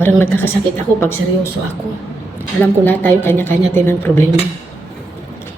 Parang nagkakasakit ako pag seryoso ako. Alam ko lahat tayo kanya-kanya tayo ng problema.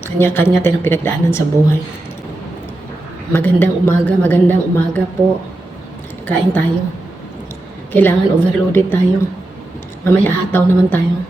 Kanya-kanya tayo ng pinagdaanan sa buhay. Magandang umaga, magandang umaga po. Kain tayo. Kailangan overloaded tayo. Mamaya hataw naman tayo.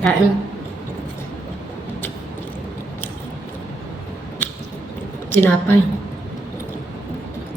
Kain. Tinapay.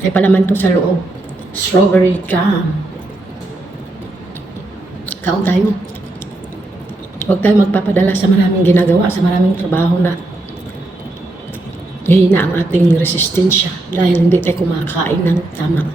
Ay palaman to sa loob. Strawberry jam. Kaon tayo. Huwag tayo magpapadala sa maraming ginagawa, sa maraming trabaho na hihina ang ating resistensya dahil hindi tayo kumakain ng tama.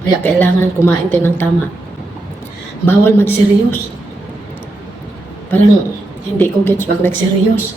Kaya kailangan kumain tayo ng tama. Bawal magseryos. Parang hindi ko gets pag nagseryos.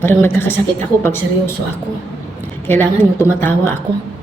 Parang nagkakasakit ako pag seryoso ako. Kailangan yung tumatawa ako.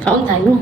Kaon tayo.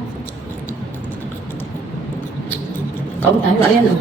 Kaon tayo. Ayan o.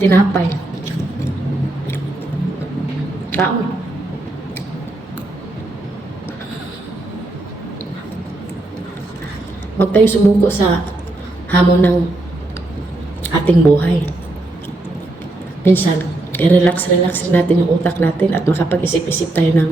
Tinapay. Kaon. Huwag tayo sumuko sa hamon ng ating buhay. Minsan, i-relax-relax natin yung utak natin at makapag-isip-isip tayo ng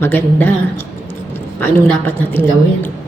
maganda. Anong dapat natin gawin?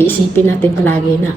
Iisipin natin palagi na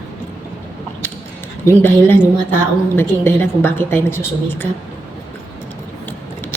yung dahilan, yung mga taong naging dahilan kung bakit tayo nagsusumikap.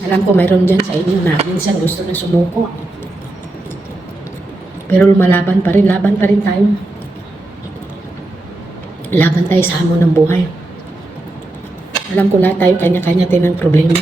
Alam ko mayroon dyan sa inyo na minsan gusto na sumuko. Pero lumalaban pa rin, laban pa rin tayo. Laban tayo sa hamon ng buhay. Alam ko lahat tayo kanya-kanya tayo ng problema.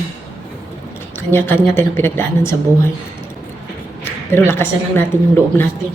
Kanya-kanya tayo ng pinagdaanan sa buhay. Pero lakasan lang natin yung loob natin.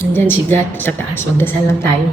Nandyan si God sa taas, magdasal lang tayo.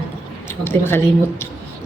Huwag tayo makalimot.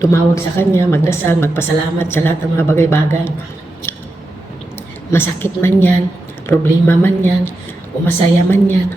Tumawag sa Kanya, magdasal, magpasalamat sa lahat ng mga bagay-bagay. Masakit man yan, problema man yan, o masaya man yan.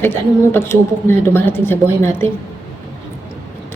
Kahit anong mga pagsubok na dumarating sa buhay natin,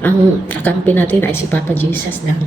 ang kakampi natin ay si Papa Jesus lang.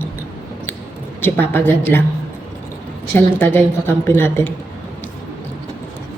Si Papa God lang. Siya lang taga yung kakampi natin.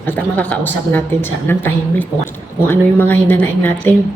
At ang makakausap natin sa ng tahimik kung, kung ano yung mga hinanaing natin.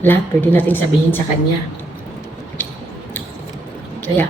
Lahat pwede nating sabihin sa Kanya. Kaya,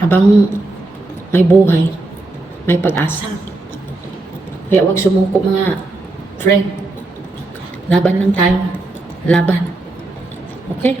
habang may buhay, may pag-asa. Kaya huwag sumuko mga friend. Laban lang tayo. Laban. Okay?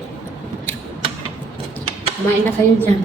Kumain na kayo dyan.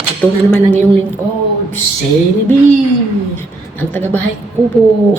Ito na naman ang iyong lingkod, Senibi, ang taga-bahay kubo.